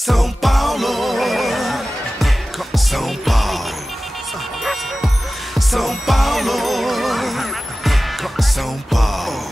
São Paulo, São Paulo, São Paulo, São Paulo,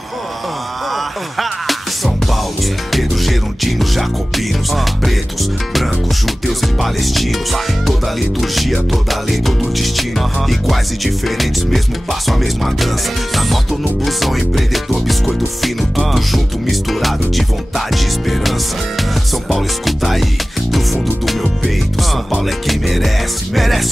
São Paulo, Pedro Gerondino, Jacobinos, pretos, brancos, judeus e palestinos. Toda liturgia, toda lei, todo destino. Iguais e diferentes, mesmo passo, a mesma dança. Na moto, no busão, empreendedor, biscoito fino, tudo junto, misturado de vontade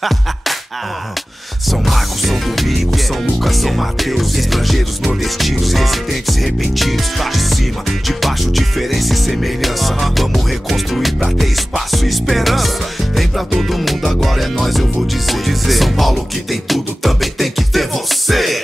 São Marcos, São Domingo, São Lucas, São Mateus Estrangeiros, nordestinos, residentes repentinos De cima, de baixo, diferença e semelhança. Vamos reconstruir pra ter espaço e esperança. Tem pra todo mundo, agora é nós, eu vou dizer. São Paulo que tem tudo, também tem que ter você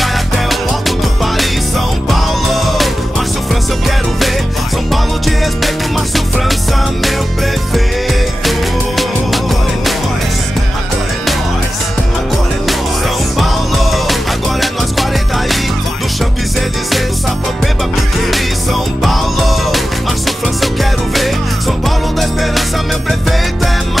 São Paulo da esperança, meu prefeito é Márcio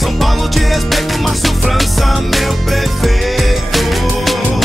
São Paulo de respeito, Márcio França, meu prefeito.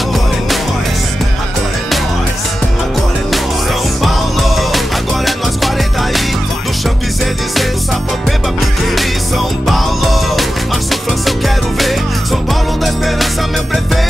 Agora é nós, agora é nós, agora é nós. São Paulo, agora é nós 40 aí Do Champs Élysées, Sapopemba, Piqueri. São Paulo, Márcio França eu quero ver. São Paulo da esperança, meu prefeito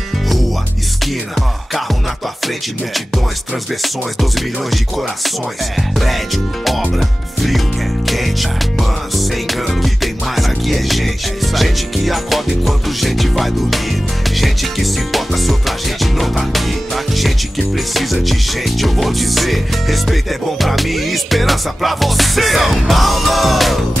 frente, multidões, transgressões, 12 milhões de corações. Prédio, obra, frio, quente, mano, sem engano, que tem mais aqui é gente. Gente que acorda enquanto gente vai dormir. Gente que se importa se outra gente não tá aqui. Gente que precisa de gente, eu vou dizer. Respeito é bom pra mim e esperança pra você. São Paulo,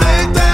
São